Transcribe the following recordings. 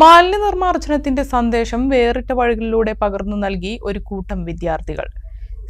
മാലിന്യ നിർമ്മാർജനത്തിന്റെ സന്ദേശം വേറിട്ട വഴികളിലൂടെ പകർന്നു നൽകി ഒരു കൂട്ടം വിദ്യാർത്ഥികൾ.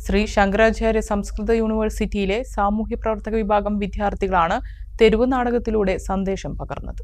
ശ്രീ ശങ്കരാചാര്യ സംസ്കൃത യൂണിവേഴ്സിറ്റിയിലെ സാമൂഹ്യ പ്രവർത്തക വിഭാഗം വിദ്യാർത്ഥികളാണ് തെരുവ് നാടകത്തിലൂടെ സന്ദേശം പകർന്നത്.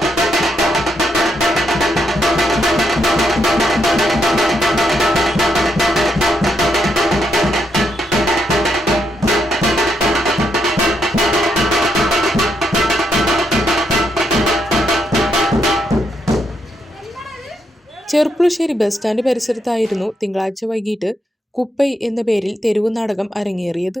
ചെർപ്പുളശ്ശേരി ബസ് സ്റ്റാൻഡ് പരിസരത്തായിരുന്നു തിങ്കളാഴ്ച വൈകിട്ട് കുപ്പൈ എന്ന പേരിൽ തെരുവ് നാടകം അരങ്ങേറിയത്.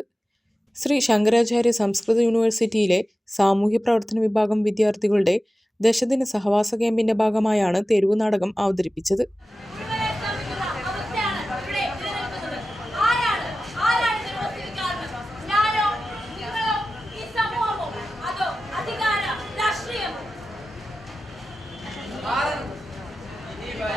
ശ്രീ ശങ്കരാചാര്യ സംസ്കൃത യൂണിവേഴ്സിറ്റിയിലെ സാമൂഹ്യ പ്രവർത്തന വിഭാഗം വിദ്യാർത്ഥികളുടെ ദശദിന സഹവാസ ക്യാമ്പിന്റെ ഭാഗമായാണ് തെരുവ് നാടകം അവതരിപ്പിച്ചത്.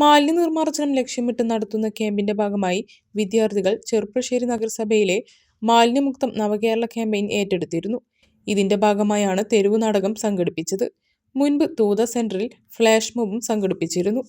മാലിന്യ നിർമ്മാർജനം ലക്ഷ്യമിട്ട് നടത്തുന്ന ക്യാമ്പിന്റെ ഭാഗമായി വിദ്യാർത്ഥികൾ ചെറുപ്പശ്ശേരി നഗരസഭയിലെ മാലിന്യമുക്തം നവകേരള ക്യാമ്പയിൻ ഏറ്റെടുത്തിരുന്നു. ഇതിന്റെ ഭാഗമായാണ് തെരുവു നാടകം സംഘടിപ്പിച്ചത്. മുൻപ് തൂത സെന്ററിൽ ഫ്ലാഷ് മോബും സംഘടിപ്പിച്ചിരുന്നു.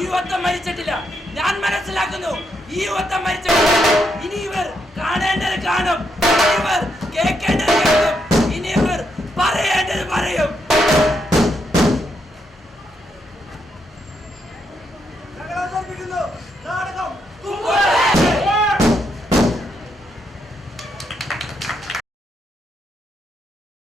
ഈ മരിച്ചിട്ടില്ല. ഞാൻ മനസ്സിലാക്കുന്നു. ഈ മരിച്ചിട്ടില്ല. ഇനി ഇവർ കാണേണ്ടത് കാണും.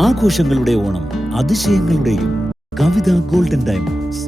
ആഘോഷങ്ങളുടെ ഓണം അതിശയങ്ങളുടെയും കവിത ഗോൾഡൻ ഡയമണ്ട്സ്